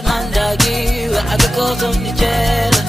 لازم انداقي وعقك وزن جيله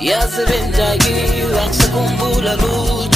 يا زبن داقي وعكسكم بولا روج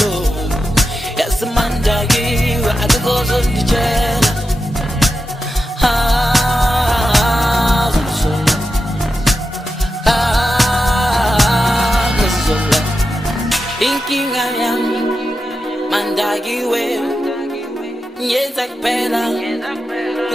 Język pera,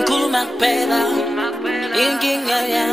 kulma pera, inginga ya,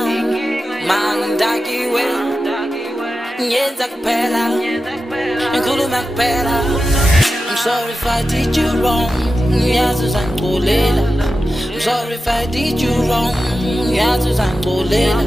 mandagi we. Język pera, kulma pera. I'm sorry if I did you wrong, yazuzangulela. I'm sorry if I did you wrong, yazuzangulela.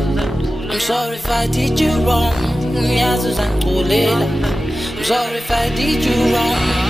I'm sorry if I did you wrong, yazuzangulela. I'm sorry if I did you wrong.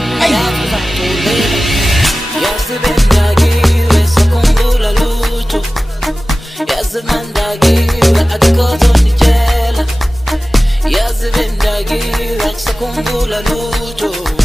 con la luto.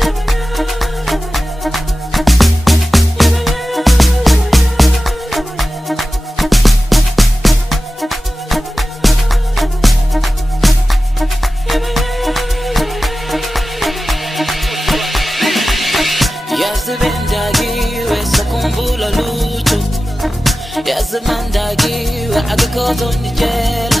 wazonikera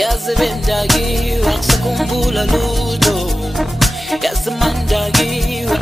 yazi bendakiwe akusakumbula lutho yazi mandakiwe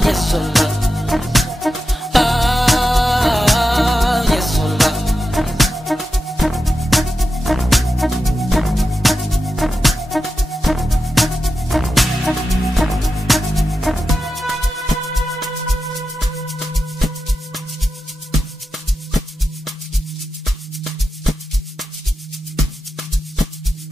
ngesona